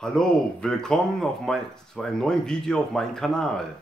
Hallo, willkommen auf mein, zu einem neuen Video auf meinem Kanal.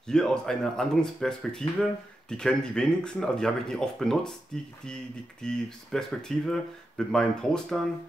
Hier aus einer anderen Perspektive, die kennen die wenigsten, also die habe ich nicht oft benutzt, die, die, die, die Perspektive mit meinen Postern.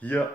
Hier,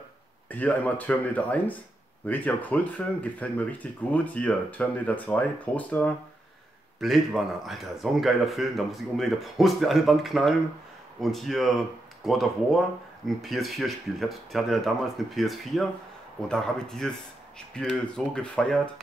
hier einmal Terminator 1, ein richtiger Kultfilm, gefällt mir richtig gut. Hier Terminator 2, Poster, Blade Runner, Alter, so ein geiler Film, da muss ich unbedingt der Poster an die Wand knallen. Und hier God of War, ein PS4-Spiel. Ich hatte ja damals eine PS4 und da habe ich dieses Spiel so gefeiert.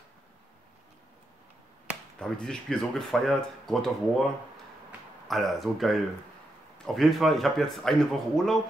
Da habe ich dieses Spiel so gefeiert, God of War. Alter, so geil. Auf jeden Fall, ich habe jetzt eine Woche Urlaub.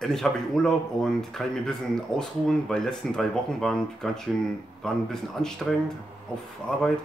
Endlich habe ich Urlaub und kann ich mir ein bisschen ausruhen, weil die letzten drei Wochen waren ganz schön, waren ein bisschen anstrengend auf Arbeit.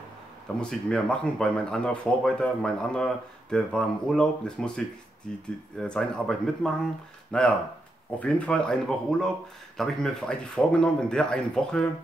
Da musste ich mehr machen, weil mein anderer Vorarbeiter, mein anderer, der war im Urlaub. Jetzt musste ich die, die, äh, seine Arbeit mitmachen. Naja, auf jeden Fall eine Woche Urlaub. Da habe ich mir eigentlich vorgenommen, in der einen Woche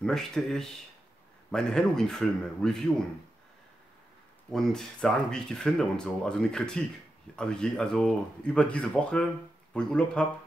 möchte ich meine Halloween-Filme reviewen und sagen, wie ich die finde und so. Also eine Kritik. Also, je, also über diese Woche, wo ich Urlaub habe,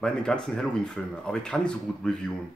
meine ganzen Halloween-Filme. Aber ich kann nicht so gut reviewen.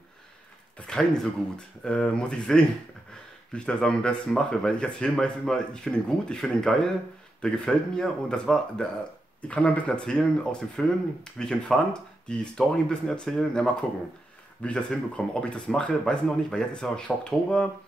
Das kann ich nicht so gut. Äh, muss ich sehen, wie ich das am besten mache. Weil ich erzähle meistens immer, ich finde ihn gut, ich finde ihn geil der gefällt mir und das war, der, ich kann da ein bisschen erzählen aus dem Film, wie ich ihn fand, die Story ein bisschen erzählen, na mal gucken, wie ich das hinbekomme. Ob ich das mache, weiß ich noch nicht, weil jetzt ist ja Schocktober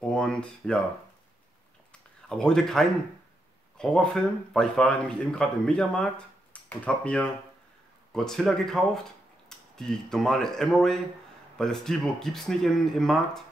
und ja. Aber heute kein Horrorfilm, weil ich war nämlich eben gerade im Mediamarkt und habe mir Godzilla gekauft, die normale Emery, weil das Steelbook gibt es nicht in, im Markt.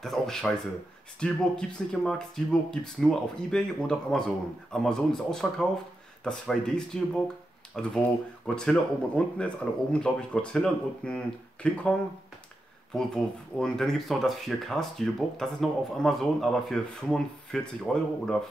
Das ist auch scheiße. Steelbook gibt es nicht im Markt, Steelbook gibt es nur auf Ebay und auf Amazon. Amazon ist ausverkauft, das 2D Steelbook, also wo Godzilla oben und unten ist, also oben glaube ich Godzilla und unten King Kong. Wo, wo, und dann gibt es noch das 4K Steelbook, das ist noch auf Amazon, aber für 45 Euro oder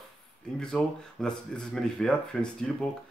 irgendwie so. Und das ist es mir nicht wert, für ein Steelbook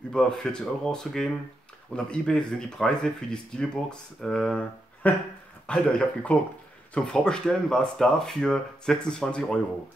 über 40 Euro auszugeben. Und auf Ebay sind die Preise für die Steelbooks, äh, Alter, ich habe geguckt, zum Vorbestellen war es da für 26 Euro.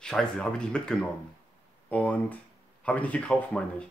Scheiße, habe ich nicht mitgenommen. Und habe ich nicht gekauft, meine ich.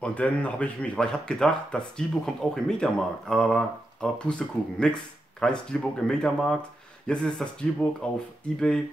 Und dann habe ich mich, weil ich habe gedacht, das Steelbook kommt auch im Mediamarkt, aber, aber Pustekuchen, nix. Kein Steelbook im Mediamarkt. Jetzt ist das Steelbook auf Ebay,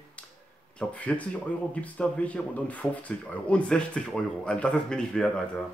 ich glaube 40 Euro gibt es da welche und, und 50 Euro und 60 Euro. Also das ist mir nicht wert, Alter.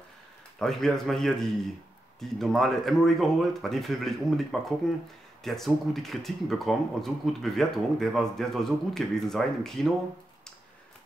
Da habe ich mir erstmal hier die, die normale Emery geholt. Bei dem Film will ich unbedingt mal gucken der hat so gute Kritiken bekommen und so gute Bewertungen, der, war, der soll so gut gewesen sein im Kino.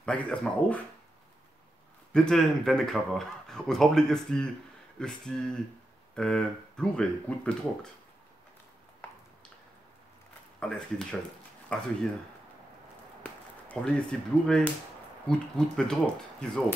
Mach jetzt erstmal auf. Bitte ein Wendecover. Und hoffentlich ist die, ist die äh, Blu-ray gut bedruckt. Alles geht die Scheiße. Also hier. Hoffentlich ist die Blu-ray gut, gut bedruckt. Hier so.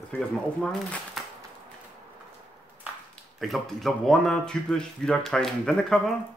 Das will ich erstmal aufmachen. Ich glaube, ich glaub Warner typisch wieder kein Wendecover.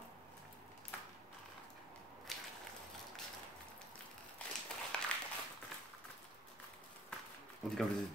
Und die ganze.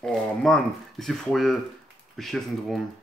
Oh Mann, ist die Folie beschissen drum.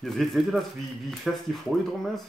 Hier seht, seht ihr das, wie, wie fest die Folie drum ist?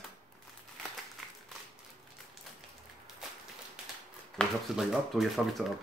Ich hab sie gleich ab. So, jetzt habe ich sie ab.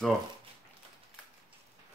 So,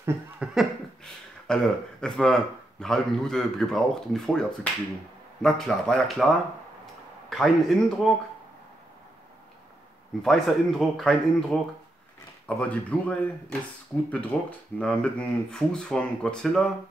Alter, erstmal eine halbe Minute gebraucht, um die Folie abzukriegen. Na klar, war ja klar. Kein Innendruck. Ein weißer Innendruck, kein Innendruck. Aber die Blu-ray ist gut bedruckt. Na, mit einem Fuß von Godzilla.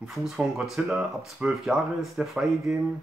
Ein Fuß von Godzilla. Ab 12 Jahre ist der freigegeben.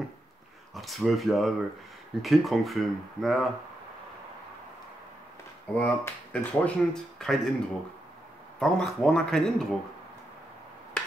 Ab 12 Jahre. Ein King Kong-Film. Naja. Aber enttäuschend kein Innendruck. Warum macht Warner keinen Indruck?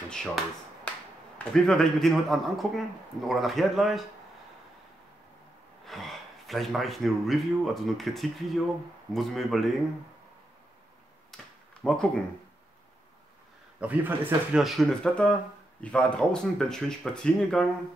So ein Scheiß. Auf jeden Fall werde ich mir den heute Abend angucken. Oder nachher gleich. Vielleicht mache ich eine Review, also ein Kritikvideo. Muss ich mir überlegen. Mal gucken. Auf jeden Fall ist jetzt wieder schönes Wetter. Ich war draußen, bin schön spazieren gegangen.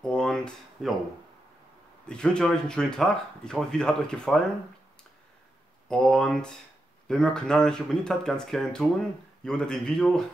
Und jo. Ich wünsche euch einen schönen Tag. Ich hoffe, das Video hat euch gefallen. Und Wer mir Kanal nicht abonniert hat, ganz gerne tun. Hier unter dem Video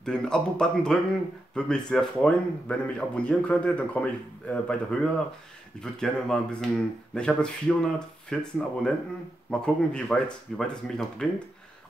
den Abo-Button drücken. Würde mich sehr freuen, wenn ihr mich abonnieren könntet. Dann komme ich äh, weiter höher. Ich würde gerne mal ein bisschen. Ne, ich habe jetzt 414 Abonnenten. Mal gucken, wie weit, wie weit es mich noch bringt.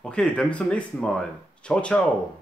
Okay, dann bis zum nächsten Mal. Ciao, ciao.